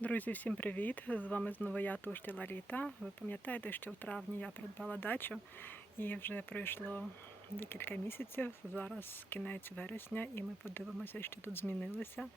Друзі, всім привіт! З вами знову я Тушті Лаліта. Ви пам'ятаєте, що в травні я придбала дачу і вже пройшло декілька місяців. Зараз кінець вересня, і ми подивимося, що тут змінилося,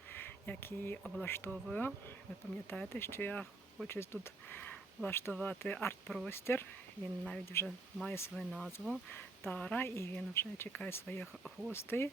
як її облаштовую. Ви пам'ятаєте, що я хочу тут влаштувати арт-простір. Він навіть вже має свою назву Тара, і він вже чекає своїх гостей.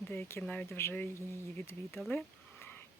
Деякі навіть вже її відвідали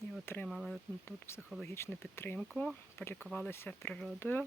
і отримали тут психологічну підтримку, полікувалися природою,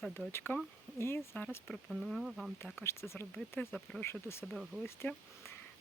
садочком. І зараз пропоную вам також це зробити. Запрошую до себе в гості.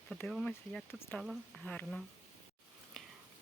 Подивимося, як тут стало гарно.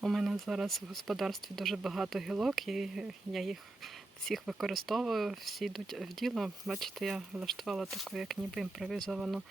У мене зараз в господарстві дуже багато гілок, і я їх всіх використовую, всі йдуть в діло. Бачите, я влаштувала таку, як ніби імпровізовану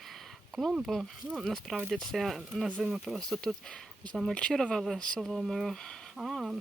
клумбу. Ну, насправді це на зиму просто тут замульчирували соломою, а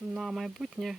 на майбутнє,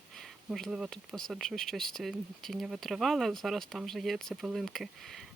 можливо, тут посаджу щось тіні витривале. Зараз там вже є цибулинки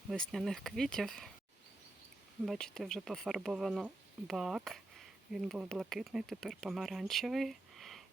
весняних квітів. Бачите, вже пофарбовано бак. Він був блакитний, тепер помаранчевий.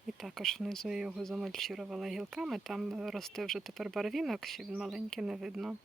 І також внизу я його замульчирувала гілками. Там росте вже тепер барвінок, ще він маленький, не видно.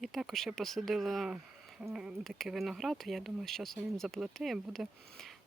І також я посадила е, дикий виноград. Я думаю, що часом він заплете і буде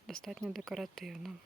достатньо декоративно.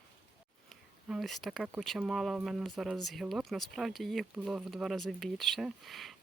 Ось така куча мала в мене зараз з гілок. Насправді їх було в два рази більше.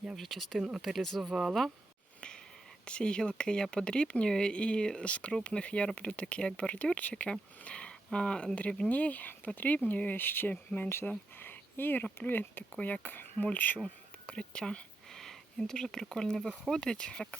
Я вже частину утилізувала. Ці гілки я подрібнюю і з крупних я роблю такі, як бордюрчики, а дрібні подрібнюю ще менше. І роблю таку, як мульчу покриття. І дуже прикольно виходить. Так,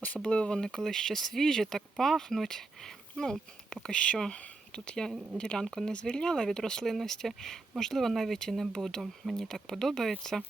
Особливо вони коли ще свіжі, так пахнуть. Ну, поки що тут я ділянку не звільняла від рослинності, можливо, навіть і не буду. Мені так подобається.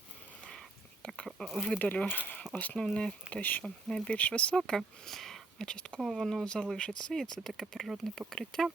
Так видалю основне те, що найбільш високе, а частково воно залишиться. І це таке природне покриття,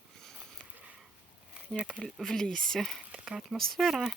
як в лісі. Така атмосфера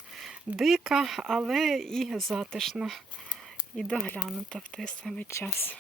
дика, але і затишна, і доглянута в той самий час.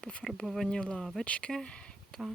Пофарбовані лавочки та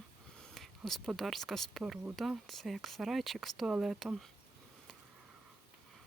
господарська споруда. Це як сарайчик з туалетом.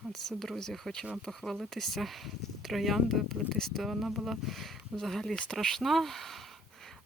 Оце, друзі, хочу вам похвалитися трояндою плетистою. Вона була взагалі страшна,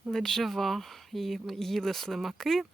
ледь жива. Її їли слимаки.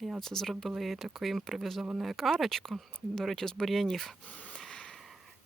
Я це зробила їй таку імпровізовану як арочку, до речі, з бур'янів.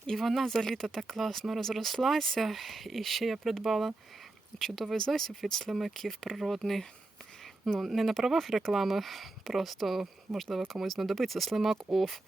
І вона за літо так класно розрослася. І ще я придбала чудовий засіб від слимаків природний. Ну, не на правах реклами, просто, можливо, комусь знадобиться слимак оф.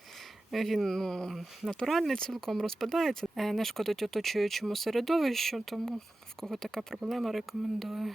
Він ну, натуральний, цілком розпадається, е, не шкодить оточуючому середовищу, тому в кого така проблема, рекомендую.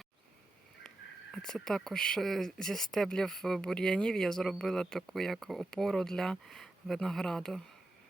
А це також е, зі стеблів бур'янів я зробила таку як опору для винограду.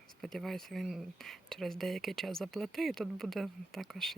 Сподіваюся, він через деякий час заплете, і тут буде також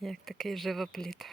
як такий живопліт.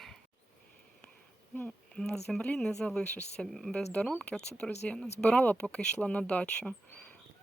Ну, На землі не залишишся без дарунки. Оце, друзі, я збирала, поки йшла на дачу.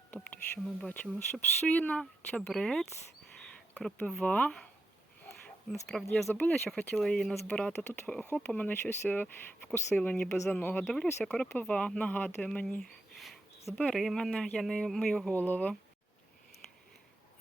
Тобто, що ми бачимо? Шипшина, чабрець, кропива. Насправді я забула, що хотіла її назбирати. Тут хоп, у мене щось е, вкусило ніби за ногу. Дивлюся, кропива нагадує мені. Збери мене, я не мию голову.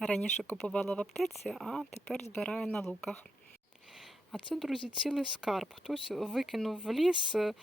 Раніше купувала в аптеці, а тепер збираю на луках. А це, друзі, цілий скарб. Хтось викинув в ліс е,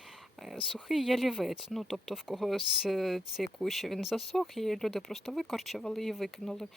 сухий ялівець. Ну, тобто в когось е, цей кущ він засох, і люди просто викорчували і викинули.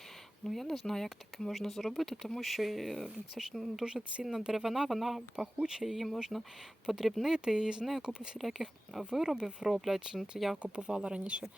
Ну, я не знаю, як таке можна зробити, тому що е, це ж ну, дуже цінна деревина, вона пахуча, її можна подрібнити, і з нею купу всіляких виробів роблять. Я купувала раніше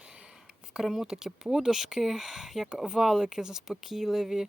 в Криму такі подушки, як валики заспокійливі.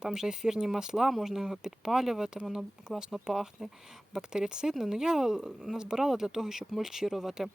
Там же ефірні масла, можна його підпалювати, воно класно пахне, бактерицидне. Ну, я назбирала для того, щоб мульчірувати.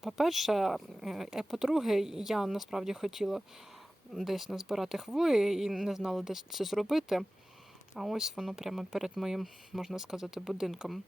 По-перше, е, по-друге, я насправді хотіла десь назбирати хвої і не знала, де це зробити. А ось воно прямо перед моїм, можна сказати, будинком.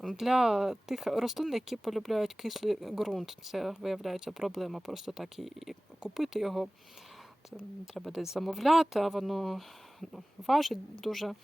Для тих рослин, які полюбляють кислий ґрунт, це виявляється проблема. Просто так і купити його. Треба десь замовляти, а воно ну, важить дуже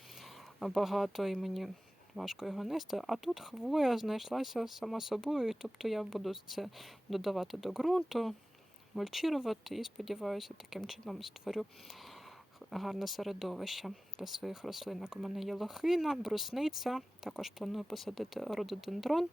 багато і мені важко його нести. А тут хвоя знайшлася сама собою, тобто я буду це додавати до ґрунту, мульчувати і сподіваюся, таким чином створю гарне середовище для своїх рослинок. У мене є лохина, брусниця. Також планую посадити рододендрон.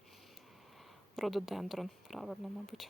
Рододендрон, правильно, мабуть.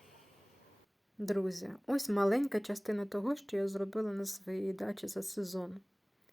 Друзі, ось маленька частина того, що я зробила на своїй дачі за сезон.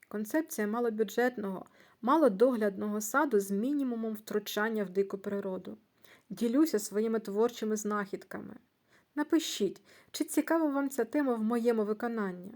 Концепція малобюджетного, малодоглядного саду з мінімумом втручання в дику природу. Ділюся своїми творчими знахідками. Напишіть, чи цікава вам ця тема в моєму виконанні.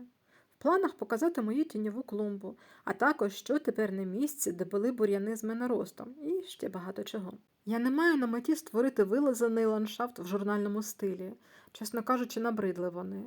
Планах показати мою тіньову клумбу, а також що тепер на місці, де були бур'яни з меноростом, і ще багато чого. Я не маю на меті створити вилазений ландшафт в журнальному стилі, чесно кажучи, набридли вони.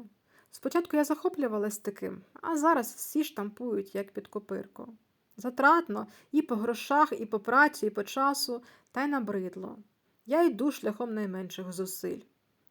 Спочатку я захоплювалась таким, а зараз всі штампують як під копирку. Затратно і по грошах, і по праці, і по часу, та й набридло. Я йду шляхом найменших зусиль.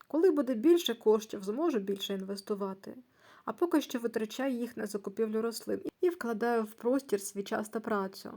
Коли буде більше коштів, зможу більше інвестувати. А поки що витрачаю їх на закупівлю рослин і вкладаю в простір свій час та працю.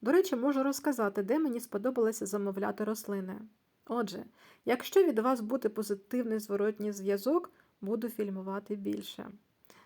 До речі, можу розказати, де мені сподобалося замовляти рослини. Отже, якщо від вас буде позитивний зворотній зв'язок, буду фільмувати більше.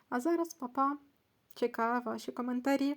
А зараз, папа, чекаю ваші коментарі.